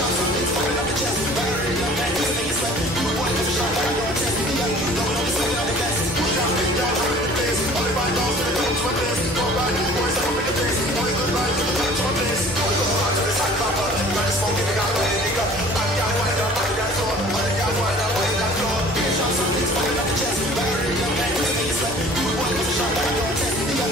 shots, I'm in, fucking up the chest.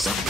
something.